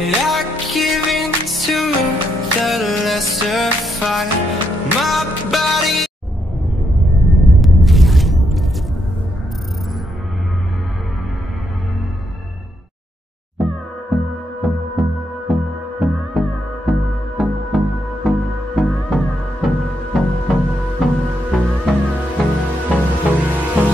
Give in to the lesser fight. My body.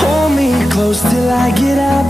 Hold me close till I get up.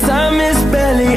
Time is barely